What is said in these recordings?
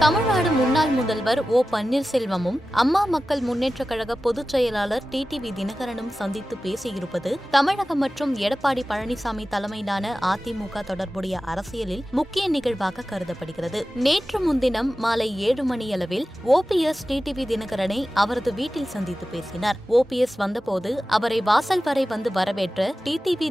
தமிழ்நாடு முன்னாள் முதல்வர் ஓ. பன்னீர்செல்வமும் அம்மா மக்கள் முன்னேற்றக் கழக பொதுச் செயலாளர் டிடிவி தினகரனும் சந்தித்து பேசியிருப்பது தமிழகம் மற்றும் எடப்பாடி பழனிசாமி தலைமையிலான அதிமுக தொடர்புடைய அரசியலில் முக்கிய நிகழ்வாக கருதப்படுகிறது. நேற்று முன்தினம் மாலை ஏழு மணியளவில் ஓபிஎஸ் டிடிவி தினகரனை அவரது வீட்டில் சந்தித்து பேசினார். ஓபிஎஸ் வந்தபோது அவரை வாசல் வரை வந்து வரவேற்ற டிடிவி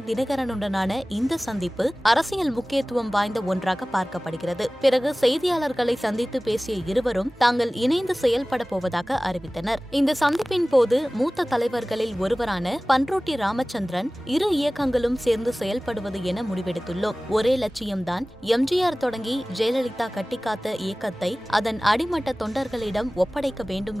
தினகரனுடனான இந்த சந்திப்பு அரசியல் முக்கியத்துவம் வாய்ந்த ஒன்றாக பார்க்கப்படுகிறது. பிறகு செய்தியாளர்களை சந்தித்து குறித்து பேசிய இருவரும் தாங்கள் இணைந்து செயல்பட போவதாக அறிவித்தனர். இந்த சந்திப்பின் போது மூத்த தலைவர்களில் ஒருவரான பன்ரோட்டி ராமச்சந்திரன் இரு இயக்கங்களும் சேர்ந்து செயல்படுவது என முடிவெடுத்துள்ளோம். ஒரே லட்சியம்தான் எம்ஜிஆர் தொடங்கி ஜெயலலிதா கட்டிக்காத்த இயக்கத்தை அதன் அடிமட்ட தொண்டர்களிடம் ஒப்படைக்க வேண்டும்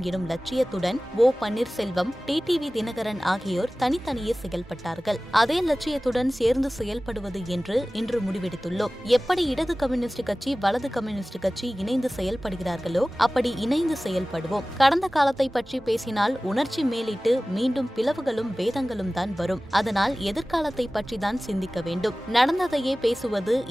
எனும் லட்சியத்துடன் ஓ பன்னீர்செல்வம் டிடிவி தினகரன் ஆகியோர் தனித்தனியே செயல்பட்டார்கள். அதே லட்சியத்துடன் சேர்ந்து செயல்படுவது என்று இன்று முடிவெடுத்துள்ளோம். எப்படி இடது கம்யூனிஸ்ட் கட்சி வலது கம்யூனிஸ்ட் கட்சி இணைந்து செயல் செயல்படுகிறார்களோ அப்படி இணைந்து செயல்படுவோம். கடந்த காலத்தை பற்றி பேசினால் உணர்ச்சி மேலிட்டு மீண்டும் பிளவுகளும் வேதங்களும் தான் வரும். அதனால் எதிர்காலத்தை பற்றி தான் சிந்திக்க வேண்டும். நடந்ததையே பேசுவது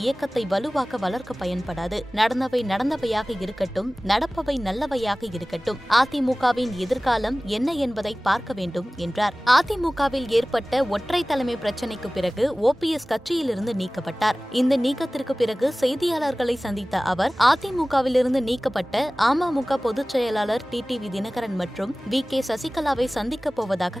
இயக்கத்தை வலுவாக்க வளர்க்க பயன்படாது. நடந்தவை நடந்தவையாக இருக்கட்டும் நடப்பவை நல்லவையாக இருக்கட்டும். அதிமுகவின் எதிர்காலம் என்ன என்பதை பார்க்க வேண்டும் என்றார். அதிமுகவில் ஏற்பட்ட ஒற்றை தலைமை பிரச்சினைக்கு பிறகு ஓபிஎஸ் கட்சியிலிருந்து நீக்கப்பட்டார். இந்த நீக்கத்திற்கு பிறகு செய்தியாளர்களை சந்தித்த அவர் அதிமுகவிலிருந்து நீக்கப்பட்ட அமமுக பொதுச் செயலாளர் டிடிவி தினகரன் மற்றும் வி. கே. சசிகலாவை சந்திக்கப் போவதாக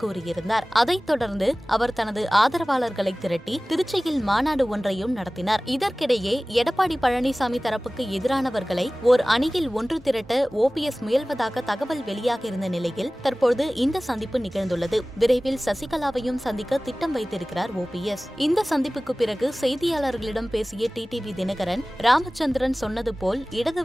கூறியிருந்தார். அதைத் தொடர்ந்து அவர் தனது ஆதரவாளர்களை திரட்டி திருச்சியில் மாநாடு ஒன்றையும் நடத்தினார். இதற்கிடையே எடப்பாடி பழனிசாமி தரப்புக்கு எதிரானவர்களை ஓர் அணியில் ஒன்று திரட்ட ஓபிஎஸ் முயல்வதாக தகவல் வெளியாகியிருந்த நிலையில் தற்போது இந்த சந்திப்பு நிகழ்ந்துள்ளது. விரைவில் சசிகலாவையும் சந்திக்க திட்டம் வைத்திருக்கிறார் ஓபிஎஸ் இந்த சந்திப்புக்கு பிறகு செய்தியாளர்களிடம் பேசிய டிடிவி தினகரன் ராமச்சந்திரன் சொன்னது போல் இடது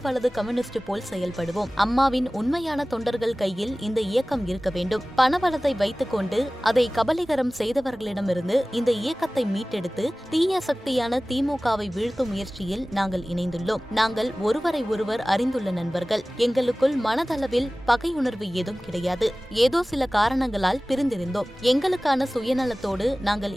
வலது கம்யூனிஸ்ட் போல் செயல்படுவோம். அம்மாவின் உண்மையான தொண்டர்கள் கையில் இந்த இயக்கம் இருக்க வேண்டும். பணபலத்தை வைத்துக் கொண்டு அதை கபலீகரம் செய்தவர்களிடமிருந்து இந்த இயக்கத்தை மீட்டெடுத்து தீய சக்தியான திமுகவை வீழ்த்தும் முயற்சியில் நாங்கள் இணைந்துள்ளோம். நாங்கள் ஒருவரை ஒருவர் அறிந்துள்ள நண்பர்கள். எங்களுக்குள் மனதளவில் பகையுணர்வு ஏதும் கிடையாது. ஏதோ சில காரணங்களால் பிரிந்திருந்தோம். எங்களுக்கான சுயநலத்தோடு நாங்கள்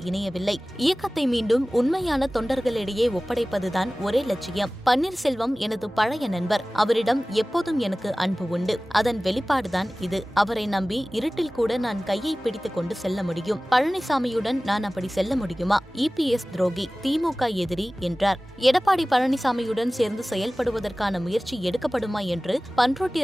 இணையவில்லை. இயக்கத்தை மீண்டும் உண்மையான தொண்டர்களிடையே ஒப்படைப்பதுதான் ஒரே லட்சியம். பன்னீர்செல்வம் எனது பழைய நண்பர். அவரிடம் எப்போதும் எனக்கு அன்பு உண்டு. அதன் வெளிப்பாடுதான் இது. அவரை நம்பி இருட்டில் கூட நான் கையை பிடித்துக் கொண்டு செல்ல முடியும். பழனிசாமியுடன் நான் அப்படி செல்ல முடியுமா? இபிஎஸ் துரோகி திமுக எதிரி என்றார். எடப்பாடி பழனிசாமியுடன் சேர்ந்து செயல்படுவதற்கான முயற்சி எடுக்கப்படுமா என்று பன்ருட்டி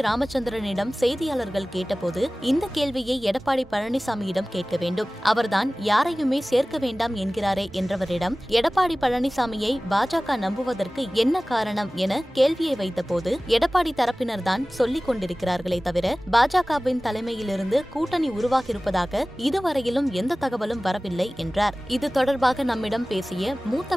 ராமச்சந்திரனிடம் செய்தியாளர்கள் கேட்டபோது இந்த கேள்வியை எடப்பாடி பழனிசாமியிடம் கேட்க வேண்டும். அவர்தான் யாரையுமே சேர்க்க வேண்டாம் என்கிறாரே என்றவரிடம் எடப்பாடி பழனிசாமியை பாஜக நம்புவதற்கு என்ன காரணம் என கேள்வியை வைத்தபோது எடப்பாடி தரப்பினர்தான் சொல்லிக் கொண்டிருக்கிறார்களே தவிர பாஜகவின் தலைமையிலிருந்து கூட்டணி உருவாகியிருப்பதாக இதுவரையிலும் எந்த தகவலும் வரவில்லை என்றார். இது தொடர்பாக நம்மிடம் பேசிய மூத்த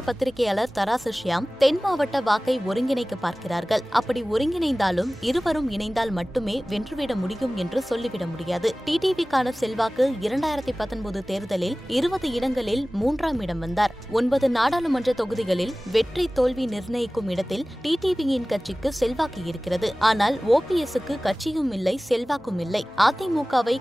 பத்திரிகையாளர் தராசு ஷியாம் தென் மாவட்ட வாக்கை ஒருங்கிணைக்க பார்க்கிறார்கள். அப்படி ஒருங்கிணைந்தாலும் இருவரும் இணைந்தால் மட்டுமே வென்றுவிட முடியும் என்று சொல்லிவிட முடியாது. டிடிவிக்கான செல்வாக்கு இரண்டாயிரத்தி பத்தொன்பது தேர்தலில் இருபது இடங்களில் மூன்றாம் இடம் வந்தார். ஒன்பது நாடாளுமன்ற தொகுதிகளில் வெற்றி தோல்வி நிர்ணயிக்கும் இடத்தில் டிடிவியின் கட்சிக்கு செல்வாக்கு இருக்கிறது ஆனால் ஓபிஎஸ்க்கு கட்சியும் இல்லை செல்வாக்கும் இல்லை. அதிமுகவை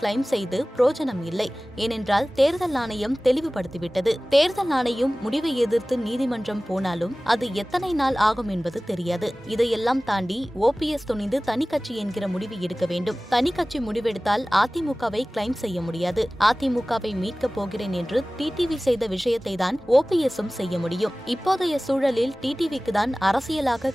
கிளைம் செய்து புரோஜனம் இல்லை. ஏனென்றால் தேர்தல் ஆணையம் தெளிவுபடுத்திவிட்டது. தேர்தல் ஆணையம் முடிவை எதிர்த்து நீதிமன்றம் போனாலும் அது எத்தனை நாள் ஆகும் என்பது தெரியாது. இதையெல்லாம் தாண்டி ஓபிஎஸ் துணிந்து தனி கட்சி என்கிற முடிவு எடுக்க வேண்டும். தனி கட்சி முடிவெடுத்தால் அதிமுகவை கிளைம் செய்ய முடியாது. அதிமுகவை மீட்கப் போகிறேன் என்று டிடிவி செய்த விஷயத்தை தான் ஓபிஎஸும் செய்ய முடியும். இப்போதைய சூழலில் டிடிவிக்கு தான் அரசியலாக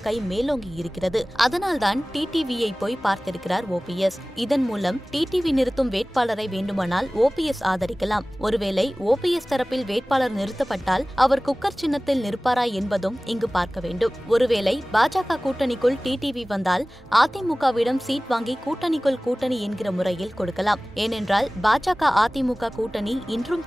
கை மேலோங்கி இருக்கிறது. அதனால்தான் டிடிவியை போய் பார்த்திருக்கிறார் ஓபிஎஸ் இதன் மூலம் டிடிவி நிறுத்தும் வேட்பாளரை வேண்டுமானால் ஓபிஎஸ் ஆதரிக்கலாம். ஒருவேளை ஓபிஎஸ் தரப்பில் வேட்பாளர் நிறுத்தப்பட்டால் அவர் குக்கர் சின்னத்தில் நிற்பாரா என்பதும் இங்கு பார்க்க வேண்டும். ஒருவேளை பாஜக கூட்டணிக்குள் டிடிவி வந்தால் அதிமுகவிடம் சீட் வாங்கி கூட்டணிக்குள் கூட்டணி என்கிற முறையில் கொடுக்கலாம். ஏனென்றால் பாஜக அதிமுக கூட்டணி இன்றும்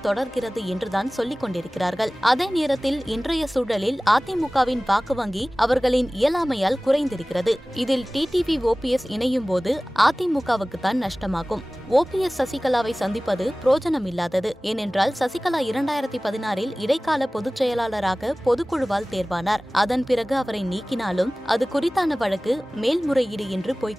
தொடர்கிறது என்றுதான் சொல்லிக் கொண்டிருக்கிறார்கள். அதே நேரத்தில் இன்றைய சூழலில் அதிமுகவின் வாக்கு வங்கி அவர்களின் இயலாமையால் குறைந்திருக்கிறது. இதில் டிடிவி ஓபிஎஸ் இணையும் போது அதிமுகவுக்கு தான் நஷ்டமாகும் ஓபிஎஸ் சசிகலாவை சந்திப்பது புரோஜனமில்லாதது. ஏனென்றால் சசிகலா இரண்டாயிரத்தி பதினாறில் இடைக்கால பொதுச் செயலாளராக பொதுக்குழுவால் தேர்வானார். அதன் பிறகு அவரை நீக்கினாலும் அது குறித்தான வழக்கு மேல்முறையீடு என்று போய்க்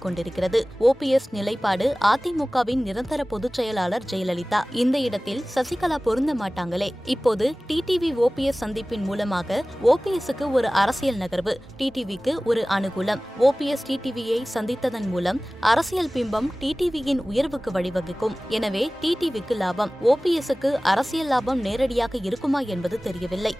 கொண்டிருக்கிறது. ஓபிஎஸ் நிலைப்பாடு அதிமுகவின் நிரந்தர பொதுச் செயலாளர் ஜெயலலிதா. இந்த இடத்தில் சசிகலா பொருந்த மாட்டாங்களே. இப்போது டிடிவி ஓபிஎஸ் சந்திப்பின் மூலமாக ஓபிஎஸ்க்கு ஒரு அரசியல் நகர்வு டிடிவிக்கு ஒரு அனுகூலம். ஓபிஎஸ் டிடிவியை சந்தித்ததன் மூலம் அரசியல் பிம்பம் டிடிவியின் உயர்வுக்கு வழிவகுக்கும். எனவே டிடிவிக்கு லாபம் ஓபிஎஸ்க்கு அரசியல் லாபம் நேரடியாக இருக்குமா என்பது தெரியவில்லை.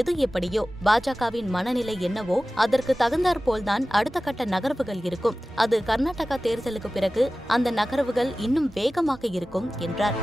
எது எப்படியோ பாஜகவின் மனநிலை என்னவோ அதற்கு தகுந்தாற்போல்தான் அடுத்த கட்ட நகர்வுகள் இருக்கும். அது கர்நாடகா தேர்தலுக்கு பிறகு அந்த நகர்வுகள் இன்னும் வேகமாக இருக்கும் என்றார்.